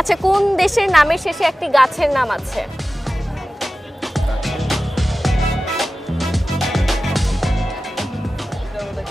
আচ্ছা কোন দেশের নামের শেষে একটি গাছের নাম আছে?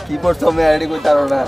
কি পড়ছো আমি আইডি কই তারো না।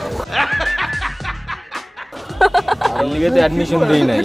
লিগে তো অ্যাডমিশন দেই নাই।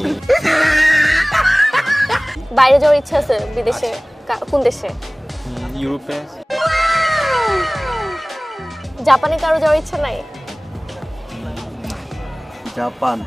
বাইরে যাওয়ার ইচ্ছা আছে বিদেশে? কোন দেশে? ইউরোপে জাপানে কারও যাওয়ার ইচ্ছা নাই? জাপান।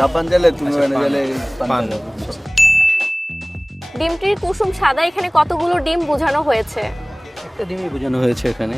জাপান গেলে তুমি ওখানে গেলে পান। ডিমটির কুসুম সাদা এখানে কতগুলো ডিম বোঝানো হয়েছে? একটা ডিমই বোঝানো হয়েছে এখানে।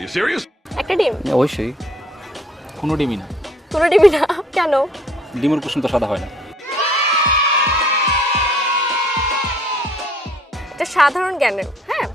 You serious? একটা ডিম? অবশ্যই। কোনো ডিমই না। কোনো ডিমই না? কেন? ডিমের কুসুম তো সাদা হয় না। এটা সাধারণ জ্ঞানের হ্যাঁ?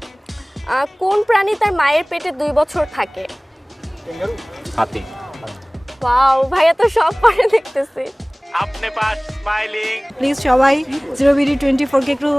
কোন প্রাণী তার মায়ের পেটে দুই বছর থাকে? হাতে। ওয়াও ভাইয়া তো সব পারে দেখতেছি। প্লিজ সবাই জিরো বিডি টোয়েন্টি ফোরকে একটু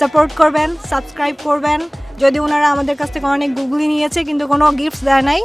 সাপোর্ট করবেন সাবস্ক্রাইব করবেন। যদি ওনারা আমাদের কাছ থেকে অনেক গুগলি নিয়েছে কিন্তু কোনো গিফটস দেয় নাই।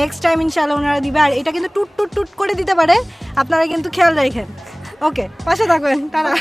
নেক্সট টাইম ইনশাআল্লাহ ওনারা দিবে। আর এটা কিন্তু টুট টুট টুট করে দিতে পারে। আপনারা কিন্তু খেয়াল রাখেন। ওকে পাশে থাকবেন। টাটা।